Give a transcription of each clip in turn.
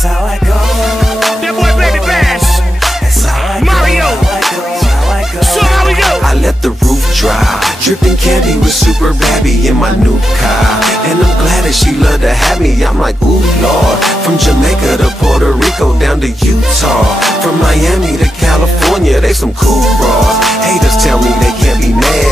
That's how I go. That boy Baby Bash. That's how I. Mario. I go. How I go. So how we go? I let the roof dry, dripping candy with super babby in my new car. And I'm glad that she loved to have me. I'm like, ooh lord. From Jamaica to Puerto Rico down to Utah. From Miami to California, they some cool bras. Haters tell me they can't be mad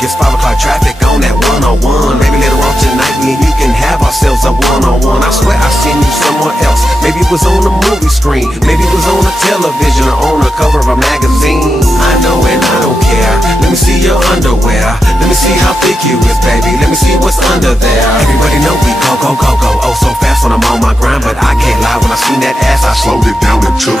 It's 5 o'clock traffic on that 101 Maybe later on tonight me and you can have ourselves a one-on-one oh I swear I seen you somewhere else. Maybe it was on a movie screen. Maybe it was on a television or on the cover of a magazine. I know and I don't care. Let me see your underwear. Let me see how thick you is, baby. Let me see what's under there. Everybody know we go, go, go, go Oh, so fast when I'm on my grind But I can't lie, when I seen that ass I slowed it down and took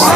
my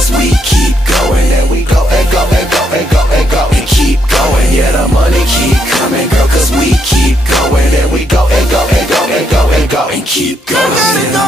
Cause we keep going and we go and go and go and go and go and keep going. Yeah, the money keep coming, girl, cause we keep going and we go and go and go and go and go and keep going.